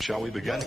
Shall we begin?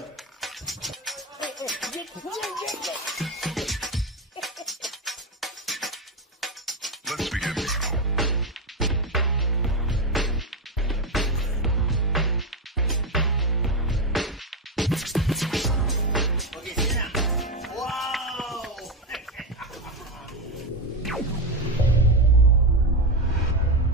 Let's begin now. Okay, sini nak. Wow.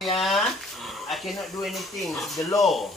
Yeah, I cannot do anything. The law.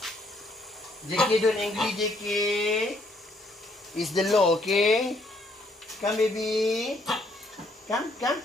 JK don't angry, JK. It's the law, okay? Come, baby. Come, come.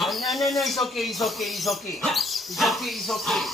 Oh, no, no, no, it's okay, it's okay, it's okay. It's okay, it's okay.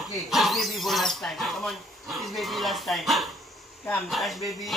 Okay, kiss baby for last time. Come on, kiss baby last time. Come, touch baby.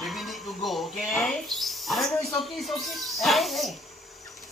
Baby need to go, okay? No, no, it's okay, it's okay. Hey, hey.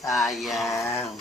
Sayang.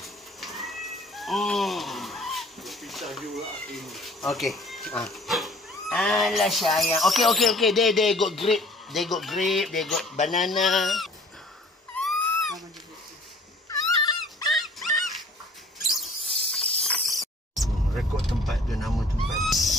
Mm. Okay. Ah. Alah sayang. Okay, okay, okay. They, they got grape. They got grape. They got banana. Rekod tempat tu, nama tempat.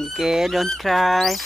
Okay, don't cry.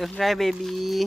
Don't cry, baby.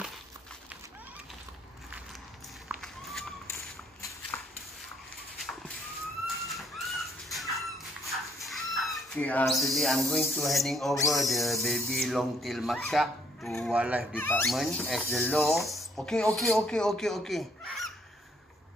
Okay, uh, today I'm going to handing over the baby long tail macaque to wildlife department as the law. Okay, okay, okay, okay, okay.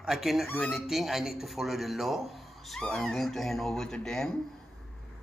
I cannot do anything. I need to follow the law. So I'm going to hand over to them.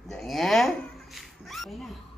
Sekejap ya.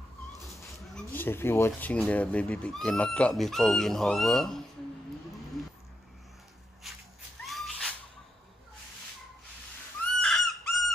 Sefi watching the baby pigtail macaque before we hand over.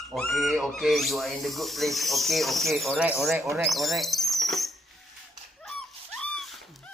Okay, okay, you are in the good place. Okay, okay, alright, alright, alright, alright.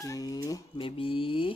Okay, baby.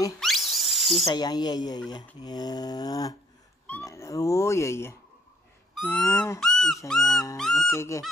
Ni. Ni sayang. Ya, ya, ya. Ya. Oh, ya, ya. Nah, ni sayang. Okay, okay.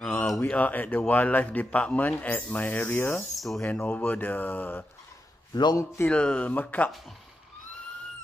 Uh, we are at the wildlife department at my area to hand over the long tail macaque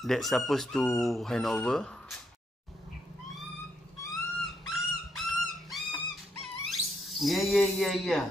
that's supposed to hand over. Yeah, yeah, yeah, yeah.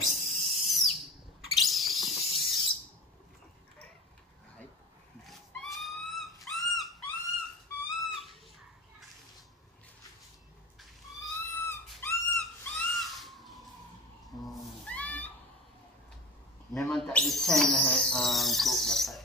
Memang tak ada chance lah uh, untuk dapat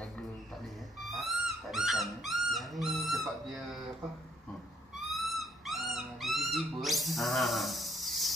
jaga tak ada ya. Ha? Tak ada chance ya. Yang ni sebab dia apa? Hmm. Uh, dia tiba. Ha.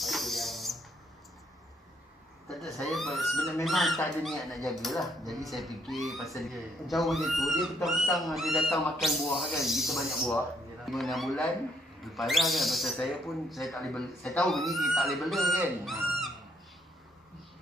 Tu yang Tak ada saya sebenarnya memang tak ada niat nak jagalah. Jadi saya fikir pasal dia jauh dia tu dia petang-petang dia datang makan buah kan. Kita banyak buah. 5 6 bulan lepas lah kan pasal saya pun saya tak boleh bela, saya tahu ni dia tak boleh bela kan.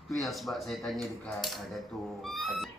Ha. Tu yang sebab saya tanya dekat uh, Datuk Haji.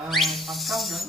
uh, sangkau je.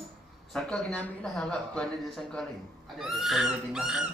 Sangka kena ambil lah harap tu ada dia sangka lain. Ada ada. Saya boleh tinggalkan.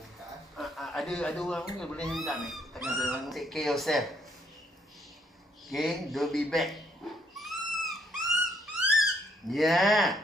Lengkap. Ah, ah, ada ada orang ni boleh minta ni. Ada orang take care yourself. Okay, don't be bad. Yeah.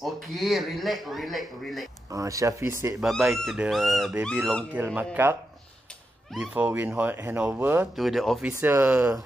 Okay, relax, relax, relax. Uh, Shafi said bye-bye to the baby long tail macaque before we hand over to the officer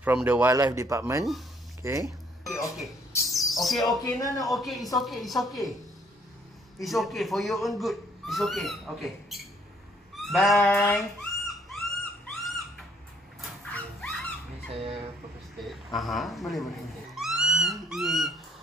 from the wildlife department. Okay. Okay, okay. Okay, okay, no, no, okay, it's okay, it's okay. It's okay for your own good. It's okay, okay. Bye. Saya state. Aha, boleh, boleh. Ya, ya.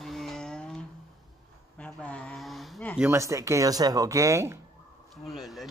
Sayang. Bye-bye. Ya. You must take care yourself, okay?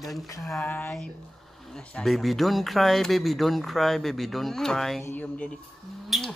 Don't cry. Sayang. Baby, don't cry, baby, don't cry, baby, don't cry. Cium dia di. Hmm.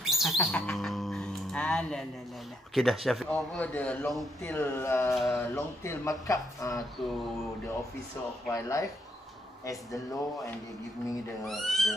Ah, la la la la. Okay dah Syafiq. Over the long tail uh, long tail markup uh, to the officer of wildlife as the law and they give me the the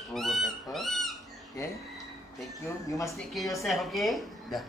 approval paper. Okay. Thank you. You must take care yourself, okay? Dah.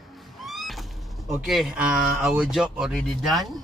Okay, uh, our job already done.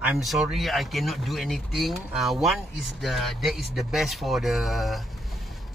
I'm sorry I cannot do anything. Uh, one is the that is the best for the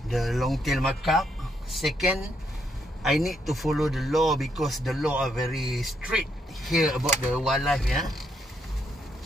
the long tail markup. Second, I need to follow the law because the law are very strict here about the wildlife, yeah.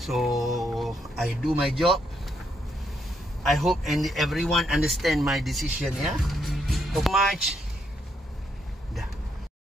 So I do my job. I hope and everyone understand my decision, yeah. Hope much.